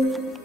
You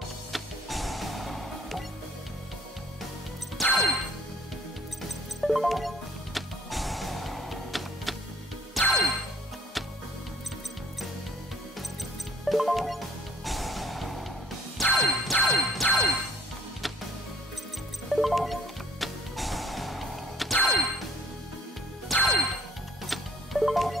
you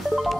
you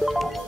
you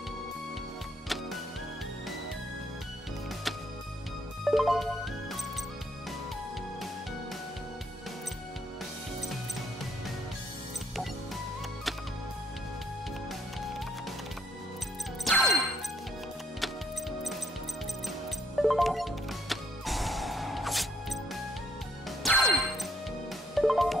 you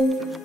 you